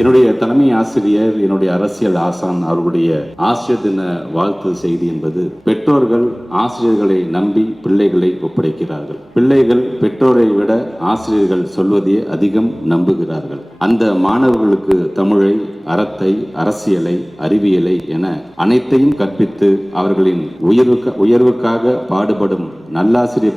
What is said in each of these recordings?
என்னுடைய தலைமை ஆசிரியர் என்னுடைய அரசியல் ஆசான் அவருடைய ஆசிரியர் தின வாழ்த்து செய்தி என்பது பெற்றோர்கள் ஆசிரியர்களை நம்பி பிள்ளைகளை ஒப்படைக்கிறார்கள். பிள்ளைகள் பெற்றோரை விட ஆசிரியர்கள் சொல்வதையே அதிகம் நம்புகிறார்கள். அந்த மாணவர்களுக்கு தமிழை அறத்தை அரசியலை அறிவியலை என அனைத்தையும் கற்பித்து அவர்களின் உயர்வுக்க உயர்வுக்காக பாடுபடும் நல்லாசிரியர்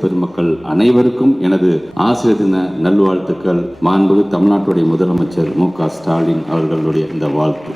பெருமக்கள் அனைவருக்கும் எனது ஆசிரியர் தின நல்வாழ்த்துக்கள். மாண்பு தமிழ்நாட்டுடைய முதலமைச்சர் மு க ஸ்டாலின் அவர்களுடைய இந்த வாழ்த்து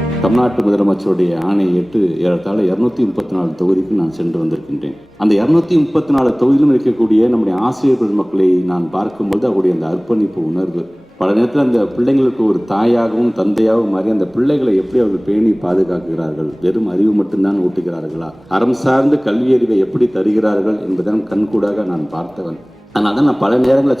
தமிழ்நாட்டு முதலமைச்சருடைய ஆணையை ஏறத்தாழ இருநூத்தி முப்பத்தி நாலு தொகுதிக்கு நான் சென்று வந்திருக்கின்றேன். அந்த இருநூத்தி முப்பத்தி நாலு தொகுதியிலும் இருக்கக்கூடிய நம்முடைய ஆசிரியர் பெருமக்களை நான் பார்க்கும்போது அவருடைய அந்த அர்ப்பணிப்பு உணர்வு பல நேரத்தில் அந்த பிள்ளைங்களுக்கு ஒரு தாயாகவும் தந்தையாகவும் மாறி அந்த பிள்ளைகளை எப்படி அவர்கள் பேணி பாதுகாக்கிறார்கள் வெறும் அறிவு மட்டும்தான் ஊட்டுகிறார்களா? அறம் சார்ந்த கல்வி அறிவை எப்படி தருகிறார்கள் என்பதை கண்கூடாக நான் பார்த்தவன். அதனால தான் நான் பல நேரங்களில்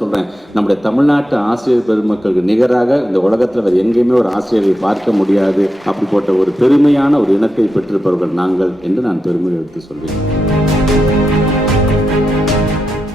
சொல்கிறேன் நம்முடைய தமிழ்நாட்டு ஆசிரியர் பெருமக்களுக்கு நிகராக இந்த உலகத்தில் வேறு எங்கேயுமே ஒரு ஆசிரியரை பார்க்க முடியாது. அப்படிப்பட்ட ஒரு பெருமையான ஒரு இனத்தை பெற்றிருப்பவர்கள் நாங்கள் என்று நான் பெருமை எடுத்து சொல்வேன்.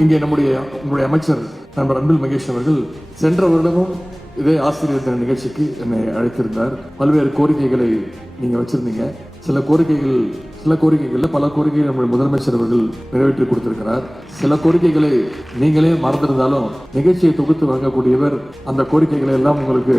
இங்கே நம்முடைய நம்முடைய அமைச்சர் நண்பர் அன்பில் மகேஷ் அவர்கள் சென்ற வருடமும் இதே ஆசிரியர் தின நிகழ்ச்சிக்கு என்னை அழைத்திருந்தார். பல்வேறு கோரிக்கைகளை நீங்கள் வச்சிருந்தீங்க. சில கோரிக்கைகள் சில கோரிக்கைகளில் பல கோரிக்கைகள் நம்முடைய முதலமைச்சர் அவர்கள் நிறைவேற்றி கொடுத்திருக்கிறார். சில கோரிக்கைகளை நீங்களே மறந்திருந்தாலும் நிகழ்ச்சியை தொகுத்து வழங்கக்கூடியவர் அந்த கோரிக்கைகளை எல்லாம் உங்களுக்கு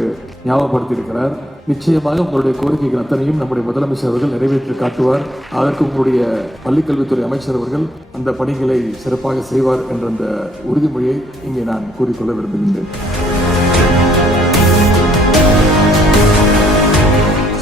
ஞாபகப்படுத்தியிருக்கிறார். நிச்சயமாக உங்களுடைய கோரிக்கைகள் அத்தனையும் நம்முடைய முதலமைச்சர் அவர்கள் நிறைவேற்றி காட்டுவார். அதற்கு உங்களுடைய பள்ளிக்கல்வித்துறை அமைச்சர் அவர்கள் அந்த பணிகளை சிறப்பாக செய்வார் என்ற அந்த உறுதிமொழியை இங்கே நான் கூறிக்கொள்ள விரும்புகின்றேன்.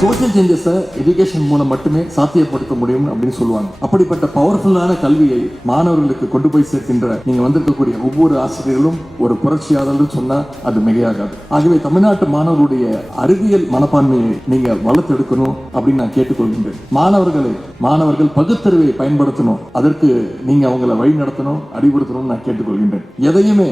சோசியல் சேஞ்சஸை எஜுகேஷன் மூலம் மட்டுமே சாத்தியப்படுத்த முடியும் அப்படின்னு சொல்லுவாங்க. அப்படிப்பட்ட பவர்ஃபுல்லான கல்வியை மாணவர்களுக்கு கொண்டு போய் சேர்க்கின்ற நீங்க வந்திருக்கக்கூடிய ஒவ்வொரு ஆசிரியர்களும் ஒரு புரட்சியாளர்கள் சொன்னா அது மிகையாகாது. ஆகவே தமிழ்நாட்டு மாணவர்களுடைய அறிவியல் மனப்பான்மையை நீங்க வளர்த்தெடுக்கணும் அப்படின்னு நான் கேட்டுக்கொள்கின்றேன். மாணவர்களை மாணவர்கள் பகுத்தறிவை பயன்படுத்தணும். அதற்கு நீங்க அவங்களை வழி நடத்தணும் அறிவுறுத்தணும் நான் கேட்டுக்கொள்கின்றேன். எதையுமே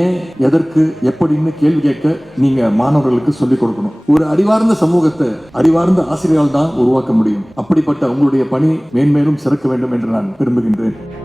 ஏன் எதற்கு எப்படின்னு கேள்வி கேட்க நீங்க மாணவர்களுக்கு சொல்லிக் கொடுக்கணும். ஒரு அறிவார்ந்த சமூகத்தை அறிவார்ந்த ஆசிரியரால் தான் உருவாக்க முடியும். அப்படிப்பட்ட உங்களுடைய பணி மேன்மேலும் சிறக்க வேண்டும் என்று நான் விரும்புகின்றேன்.